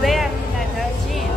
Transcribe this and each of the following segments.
today I'm at the gym.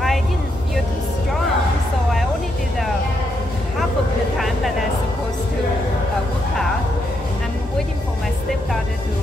I didn't feel too strong, so I only did uh, half of the time that I'm supposed to uh, work out. I'm waiting for my stepdaughter to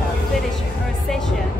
uh, finish her session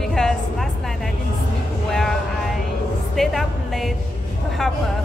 because last night I didn't sleep well. I stayed up late to help her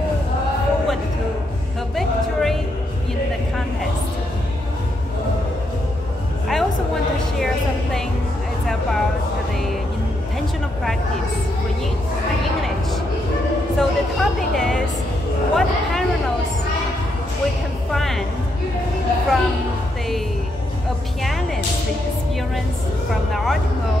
from the article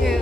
to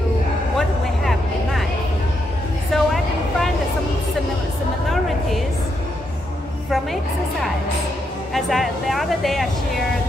what we have in life. So I can find some similarities from exercise. As I, the other day I shared,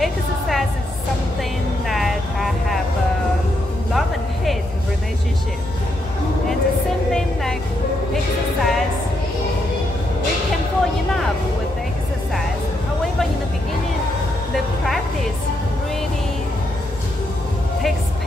exercise is something that I have a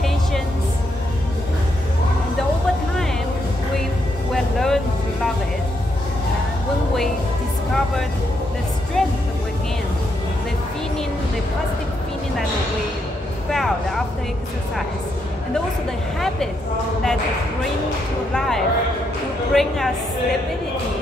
patience. And over time, we will learn to love it. When we discovered the strength within, the feeling, the positive feeling that we felt after exercise, and also the habit that bring to life to bring us stability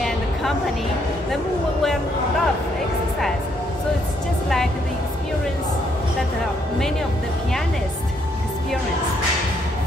and company, then we will love exercise. So it's just like the experience that uh, many of the pianists.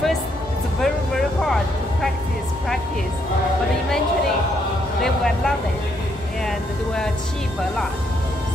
First, it's very, very hard to practice, practice, but eventually they will love it and they will achieve a lot.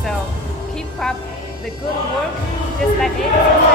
So keep up the good work, just like exercise